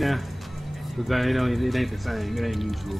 Nah. Because it, don't, it ain't the same. It ain't mutual.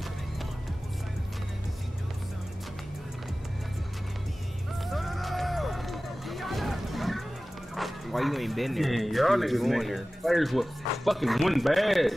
Why you ain't been there? Y'all niggas going there. players with fucking one badge.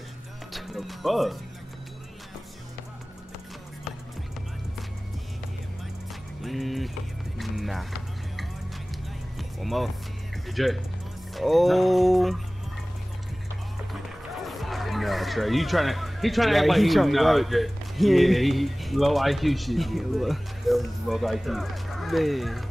The fuck? Mm, nah. One more. Jay. Oh, No, Trey. You trying to? He trying to Yeah, act like he he, nah, right. Jay. Yeah, he, he low IQ shit. Yeah, that was low IQ. man.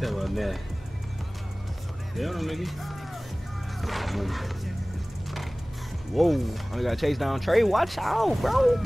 Tell her that. Yeah, nigga. Whoa, I gotta chase down Trey. Watch out, bro.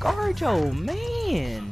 Guard your man.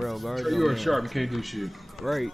Bro, guard Trey, you are man. sharp. You can't do shit. Right.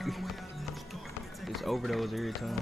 Just overdose every time.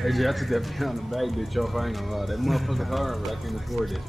Hey, Jay, I took that behind the back bitch off. I ain't gonna lie. That motherfucker hard, but I can't afford anymore.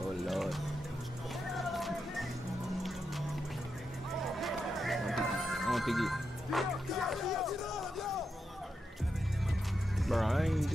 Oh lord. I don't think he.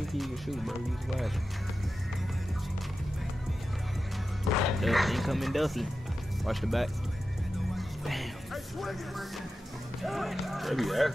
Think he can shoot, bro. He's flash. Duff, incoming Duffy. Watch the back. Trey be ass.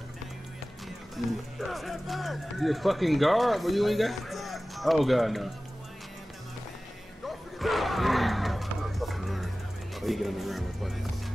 Mm. You a fucking guard, but you ain't got. Oh god, no. Mm. Oh, you get on the ground with fucking.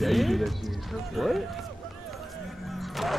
Yeah, you do that shit. What?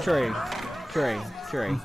Trey, Trey, Trey.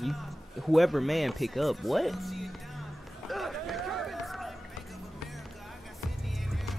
You, whoever man pick up, what?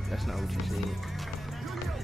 That's not what you said.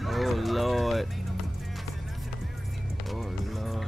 Oh lord. Oh lord.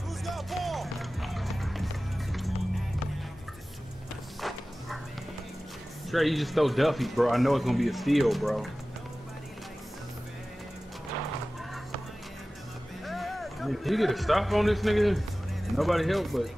Trey, you just throw Duffy, bro. I know it's gonna be a steal, bro. Can you get a stop on this nigga? Nobody help, but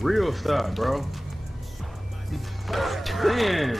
real stop, bro. Man.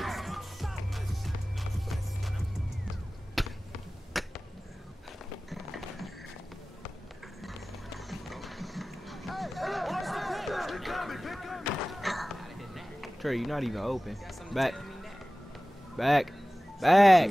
Trey, you're not even open. Back. Back. Back.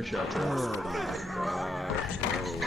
Great shot, Trey. Oh my gosh, bro.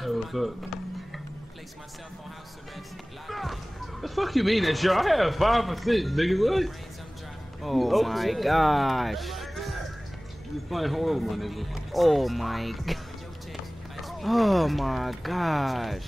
Hey, what's up? The fuck you mean that shit? I have five for six, nigga. What? Oh Oh, my shit. gosh. You playing horrible, my nigga. Oh my. g- Oh my gosh.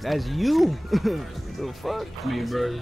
That's you. the fuck? I mean, bro.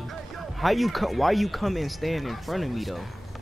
How you come? Why you come and stand in front of me though?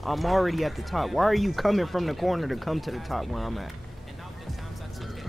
I'm already at the top. Why are you coming from the corner to come to the top where I'm at?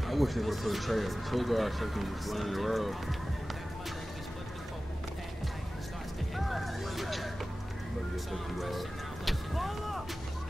I wish they would have put a of two guards so they can just run the world.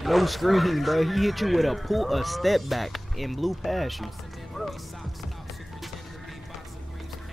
No screen, bro. He hit you with a pull, a step back, and blew past you.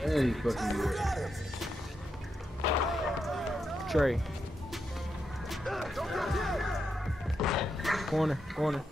Hey, fucking. Trey. Corner, corner.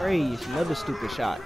Trey, another stupid shot.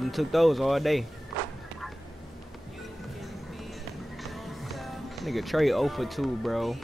You took those all day. Nigga Trey 0 for 2, bro.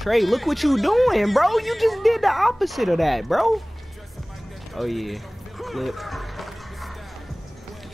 Trey, look what you doing, bro. You just did the opposite of that, bro. Oh yeah, clip.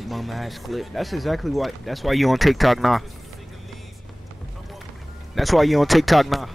Mama ass clip. That's exactly why. That's why you on TikTok now. That's why you on TikTok now.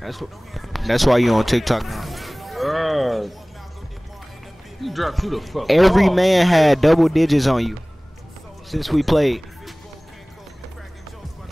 That's. That's why you on TikTok now. Uh, you dropped who the fuck? Every off. man had double digits on you since we played.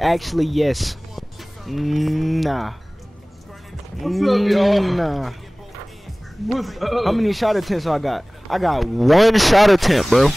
Actually, yes. Nah. What's up, y'all? Nah. What's up? How many shot attempts I got? I got one shot attempt, bro.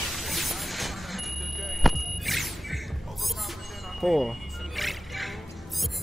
Four.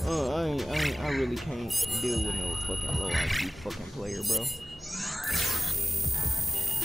Uh, I ain't, I ain't, I really can't deal with no fucking low IQ fucking player, bro.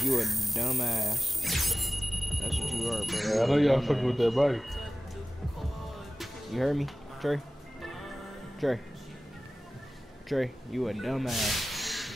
You a dumbass. That's what you are, bro. Yeah, I know y'all fucking with that body. You heard me, Trey? Trey. Trey, you a dumbass.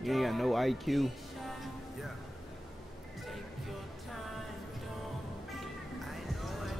You ain't got no IQ. Yeah.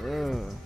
Bruh.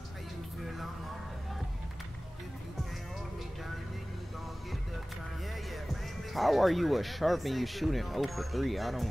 How are you a sharp and you shooting 0 for 3? I don't.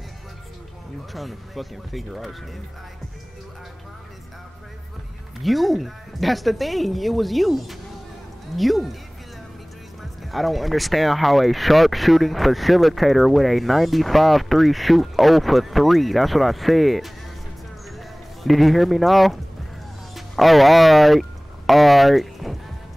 You trying to fucking figure out something. You! That's the thing. It was you. You. I don't understand how a sharp shooting facilitator with a 95-3 shoot 0 for 3. That's what I said. Did you hear me now? Oh, alright. Alright.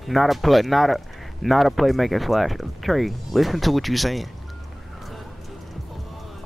Not a play not a not a playmaker slash. Trey, listen to what you're saying.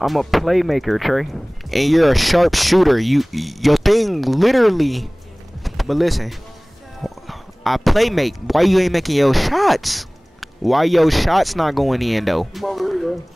I'm a playmaker, Trey. And you're a sharp shooter. You your thing literally But listen. I play make. Why you ain't making your shots? Why your shots not going in though?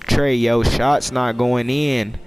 Trey, your shots not going in.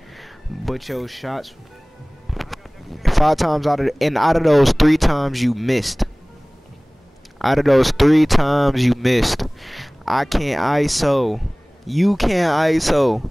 But your shots five times out of and out of those three times you missed. Out of those three times you missed. I can't ISO. You can't ISO.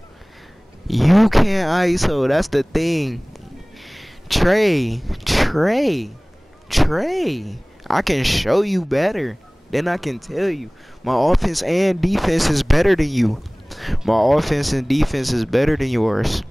You can't ISO. That's the thing. Trey, Trey, Trey. I can show you better. Then I can tell you. My offense and defense is better than you. My offense and defense is better than yours.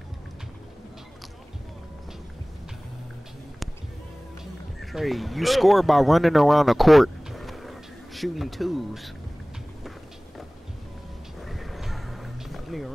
Trey, you score by running around the court, shooting twos. Nigga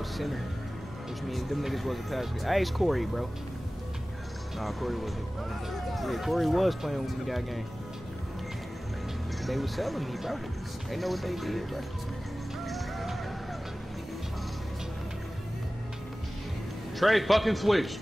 was center, which means them niggas wasn't passing. I asked Corey, bro. Nah, Corey wasn't. Yeah, Corey was playing with me that game. They was selling me, bro. They know what they did, bro. Trey fucking switch.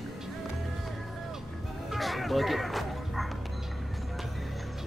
Bucket.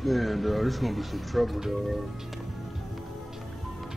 Man, dog, this is gonna be some trouble, dog.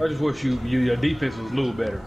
I just wish you, you your defense was a little better.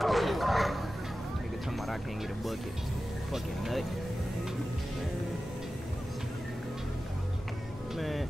Nigga talking about I can't get a bucket. Fucking nut. Man.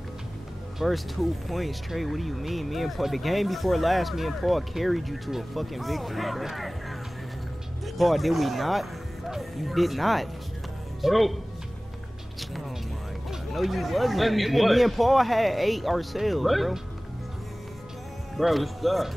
First two points, Trey. What do you mean? Me and Paul, the game before last, me and Paul carried you to a fucking victory, bro. Paul, did we not? You did not. Oh, Oh my god. No, you wasn't. Me me, and Paul had eight ourselves, What? bro. bro, just stop.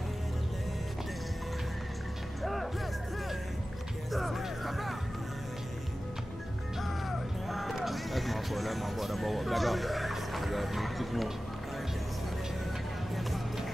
Fault. That's my. I ball back up.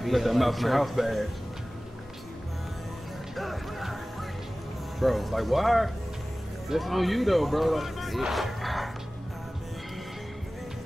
You got that mouse in the house badge. Bro, like why? That's on you though, bro. Like,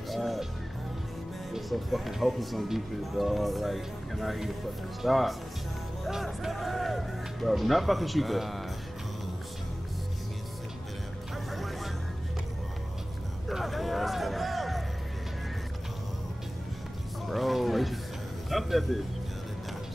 God, you're so fucking hopeless on defense, dog. Like, can I hear fucking stop? Bro, do not fucking shoot that. Stop that bitch.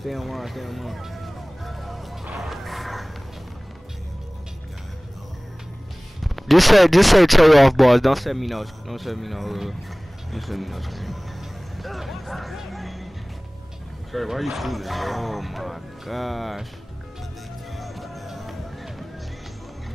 stay on line, stay on line. Just say, just say Trey off balls. Don't send me no, don't send me no, uh, don't send me no screen. Trey, why are you shooting that, bro? Oh my gosh.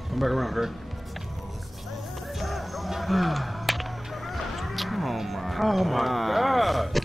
Come back around, Trey. Oh my. Oh my god.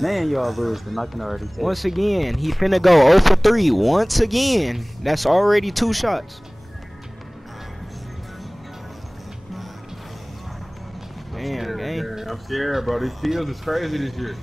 Man, y'all lose, then I can already tell. Once again, he finna go 0 for 3. Once again, that's already two shots. Damn, gang. Yeah, I'm scared, bro. These fields is crazy this year.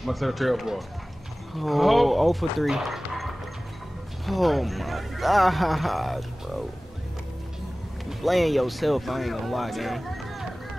I'm gonna set a trail ball. Oh, 0 for 3. Oh my god, bro. You playing yourself, I ain't gonna lie, gang.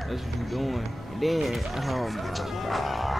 That's what you doing. And then, oh my god,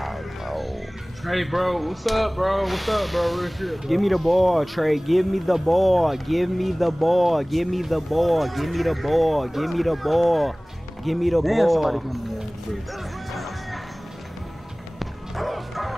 bro. Hey, bro, what's up, bro? What's up, bro? Real shit, bro. Give me the ball, Trey. Give me the ball. Give me the ball. Give me the ball. Give me the ball. Give me the ball. Give me the Man, ball. give me that boost.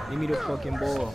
Give me the fucking ball.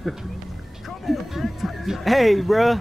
hey, bruh.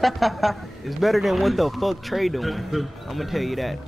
it's better than what the fuck Trey doing. I'm gonna tell you that.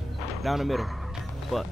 Down the middle. Fuck.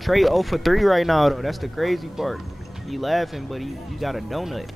Trey 0 for 3 right now though. That's the crazy part. He laughing, but he, he got a donut.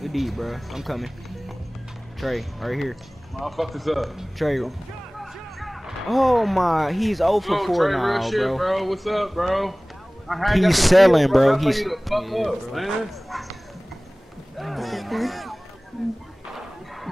Good deed, bro. I'm coming. Trey, right here. I'll fuck this up. Trey. Oh my, he's 0 for Bro, 4 Trey, now, real shit, bro. bro. What's up, bro? I He's got selling, kill, bro. That's He's- you the fuck Yeah, up, man.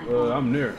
Uh, I'm near.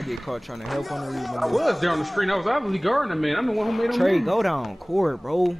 I get caught trying to help on the rebound. I was there on the screen. I was obviously guarding him, man. I'm the one who made him Trey, move. go down court, bro.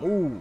Move.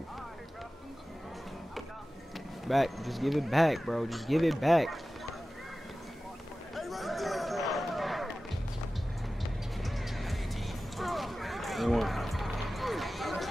Back. Just give it back, bro. Just give it back.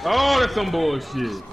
Oh, that's some bullshit.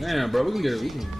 Man, bro, we can get it. We can.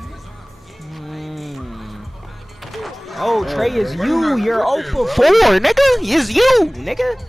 Oh, Trey, is you. You're you 0 for 4, nigga. It's you, nigga.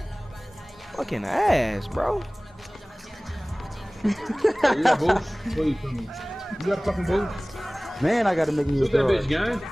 Fucking ass, bro. You got boost? What you? You got a fucking boost? Man, I gotta make me a Shoot that bitch, guard. gang.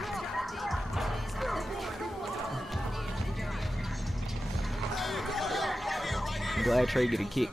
I'm glad Trey get a kick.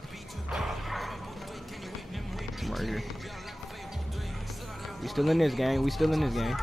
I'm right here. We still in this game. We still in this game.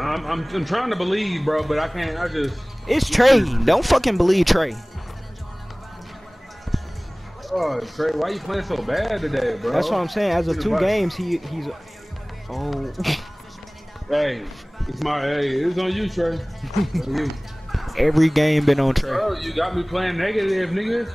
I'm, I'm, I'm trying to believe, bro, but I can't. I just. It's Trey. Don't fucking believe Trey. Oh, Trey, why you playing so bad today, bro? That's what I'm saying. As of two games, he he's. Oh, Hey, it's my. Hey, it's on you, Trey. On you. every game been on Trey. Bro, you got me playing negative, nigga.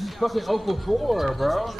You fucking 0 for 4, bro.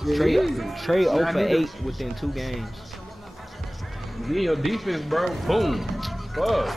Trey. Trey Yeah, 0 for 8 within two games. You your defense, bro. Boom. Fuck.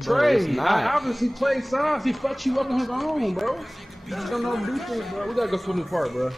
Trey, it's not. I obviously play size. He fucks you up on his own, bro. You don't know defense, bro. We gotta go swim the park, bro.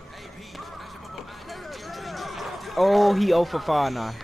Oh, he 0 for 5 now.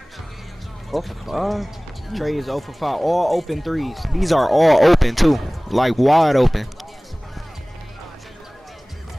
Oh, for five? Trey is 0 for 5. All open threes. These are all open too. Like wide open.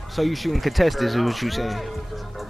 So you shooting contested is what you saying.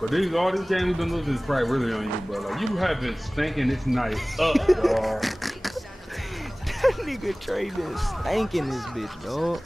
But these all these games we've been losing is probably really on you, bro. Like you have been stinking this night up, dog. That nigga Trey been spanking this bitch, dog.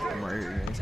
I'm right here, man.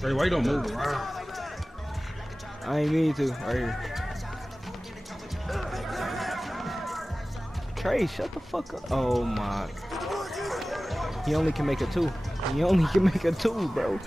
Trey, why you don't move around? I ain't mean to. Right here. Trey, shut the fuck up. Oh my. He only can make a two. He only can make a two, bro.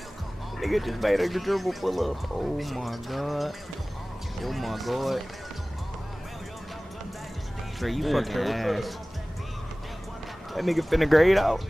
Nigga just made a dribble pull up. Oh my god. Oh my god. Trey, you fucking ass. That nigga finna grade out.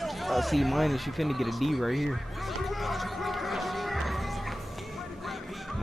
Uh, C minus, you finna get a D right here.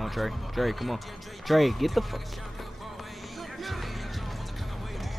On, Trey. Trey, come on. Trey, get the fuck.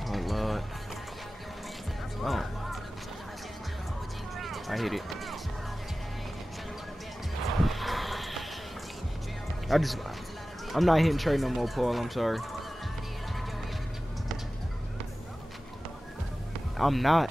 Oh, Lord. Oh. I hit it. I just. I'm not hitting Trey no more, Paul. I'm sorry. I'm not.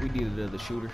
We need another shooter.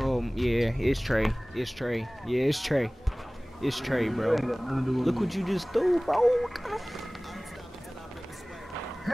Oh yeah, it's Trey. It's Trey. Yeah, it's Trey. It's Trey, bro. Look what you just threw, bro. What kind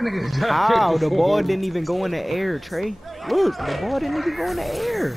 of- How the ball didn't even go in the air, Trey? Look, the ball didn't even go in the air.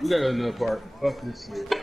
We gotta go to another part. Fuck this shit.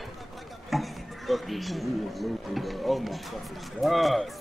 Fuck this shit. We was losing, bro. Oh my fucking god.